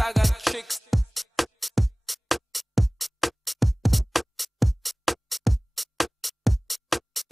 bag of tricks.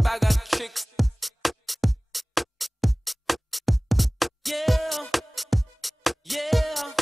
Bag of. Yeah, yeah,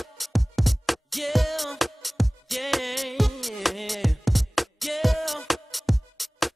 yeah, yeah.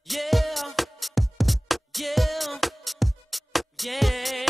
Yeah, yeah, yeah.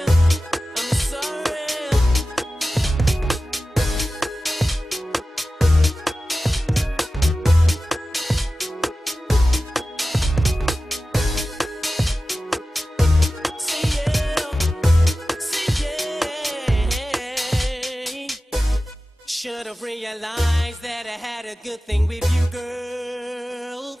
realize that I had a good thing with you, girl.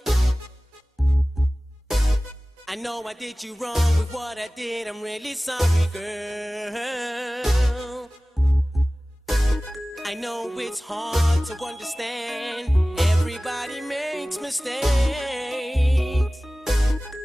I know I did you wrong with what I did. I'm really sorry, girl. I know it's hard to understand. Everybody makes mistakes.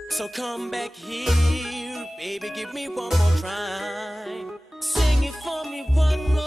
So come back here, baby, give me one more try. Sing it for me one more